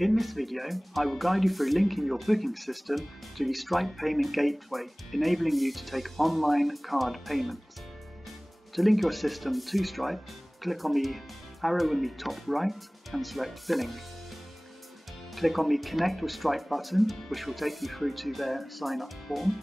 In this video, I will guide you through linking your booking system to the Stripe Payment Gateway, enabling you to take online card payments. To link your system to Stripe, click on the arrow in the top right and select Billing. Click on the Connect with Stripe button, which will take you through to their sign up form.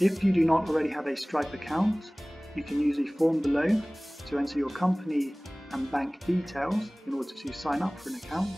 If you do not already have a Stripe account, you can use the form below to enter your company and bank details in order to sign up for an account.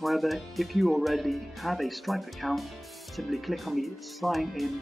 However, if you already have a Stripe account, simply click on the sign in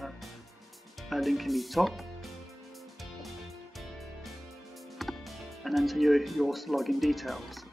uh, link in the top and enter your, your login details.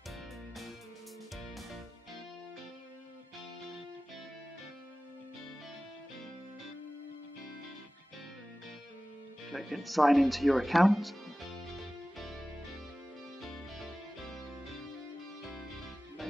Click sign into your account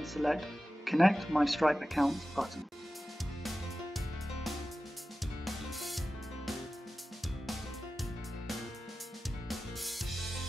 select Connect My Stripe Account button.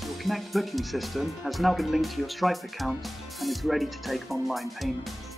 Your Connect booking system has now been linked to your Stripe account and is ready to take online payments.